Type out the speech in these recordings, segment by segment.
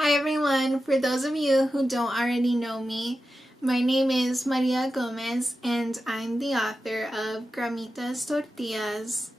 Hi everyone, for those of you who don't already know me, my name is Maria Gomez and I'm the author of Gramita's Tortillas.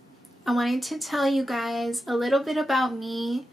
I wanted to tell you guys a little bit about me,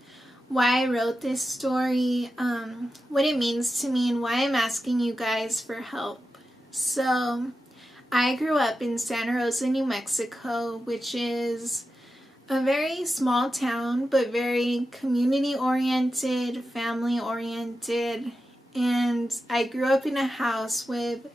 why I wrote this story, um, what it means to me, and why I'm asking you guys for help. So, I grew up in Santa Rosa, New Mexico, which is a very small town, but very community oriented, family oriented. And I grew up in a house with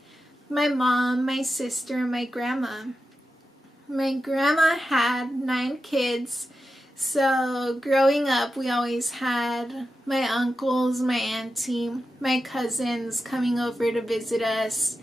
my mom, my sister, and my grandma. My grandma had nine kids. So, growing up, we always had my uncles, my auntie, my cousins coming over to visit us.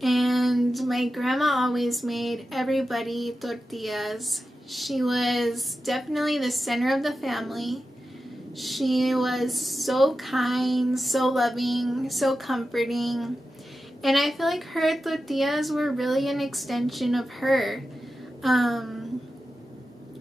And my grandma always made everybody tortillas she was definitely the center of the family. She was so kind, so loving, so comforting. And I feel like her tortillas were really an extension of her. Um,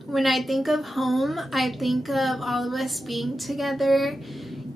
when I think of home, I think of all of us being together,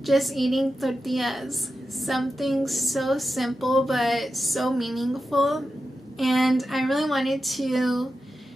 just eating tortillas. Something so simple but so meaningful. And I really wanted to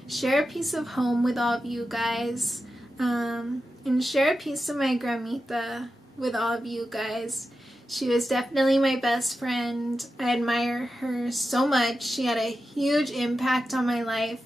share a piece of home with all of you guys um, and share a piece of my gramita with all of you guys. She was definitely my best friend. I admire her so much. She had a huge impact on my life.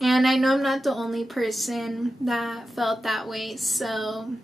And I know I'm not the only person that felt that way. So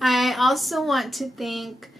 I also want to thank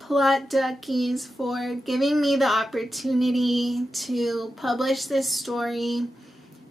Plot Duckies for giving me the opportunity to publish this story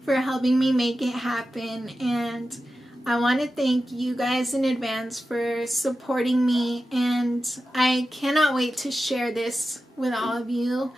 for helping me make it happen. And I want to thank you guys in advance for supporting me. And I cannot wait to share this with all of you.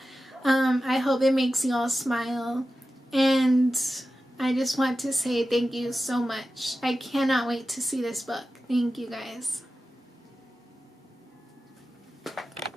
Um, I hope it makes you all smile. And I just want to say thank you so much. I cannot wait to see this book. Thank you guys.